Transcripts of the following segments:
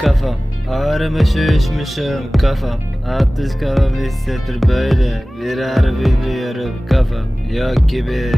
Kafam. Ağrımış uyuşmuşum kafam. Atış kafam hissettir böyle. Bir ağrı bilmiyorum kafam. Yok gibi.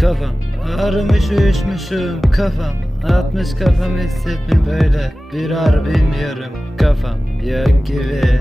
Kafam. Ağrımış uyuşmuşum kafam. Atmış kafam hissettir böyle. Bir ağrı bilmiyorum kafam. Yok gibi.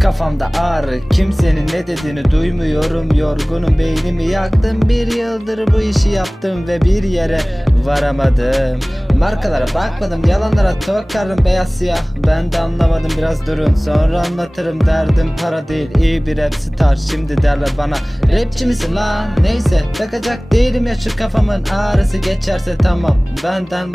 Kafamda ağrı. Kimsenin ne dediğini duymuyorum. Yorgunum beynimi yaktım. Bir yıldır bu işi yaptım ve bir yere varamadım. Markalara bakmadım yalanlara tokarım beyaz siyah. Ben de anlamadım biraz durun sonra anlatırım. Derdim para değil iyi bir rap star. Şimdi derler bana rapçi misin lan? Neyse takacak değilim ya şu kafamın ağrısı geçerse tamam. Benden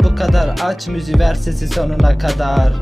bu kadar aç müziği ver sesi sonuna kadar.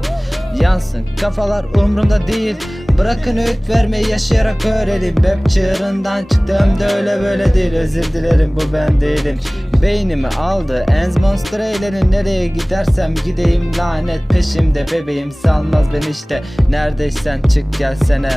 Yansın kafalar umrumda değil. Bırakın öğüt vermeyi yaşayarak öğrenin. Rap çığırından çıktım da öyle böyle değil. Özür dilerim bu ben değilim. Beynimi aldı Enz Monster eğlenin Nereye gidersem gideyim lanet peşimde Bebeğim salmaz ben işte. Neredeysen çık gelsene.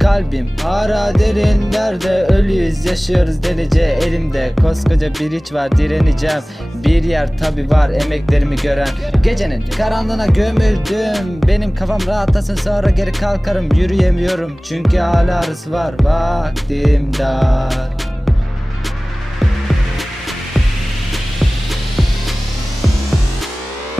Kalbim hala derinlerde Ölüyüz yaşıyoruz delice. Elimde koskoca bir iç var direneceğim. Bir yer tabi var emeklerimi gören. Gecenin karanlığına gömüldüm. Benim kafam rahatlasın sonra geri kalkarım. Yürüyemiyorum çünkü hala ağrısı var. Vaktim dar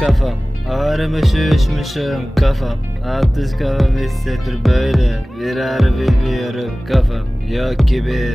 Kafam. Ağrımış uyuşmuşum kafam. Atış kafam hissettir böyle. Bir ağrı bilmiyorum kafam. Yok gibi.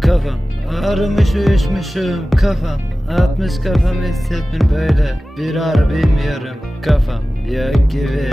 Kafam. Ağrımış uyuşmuşum kafam. Atmış kafam hissettir böyle. Bir ağrı bilmiyorum kafam. Yok gibi.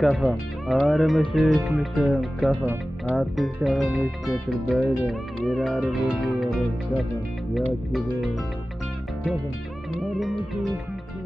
Kafam. Ağrımış uyuşmuşum kafam. Atmış kafam hissettir böyle. Bir ağrı bilmiyorum kafam. Yok gibi. Kafam. Ağrımış uyuşmuşum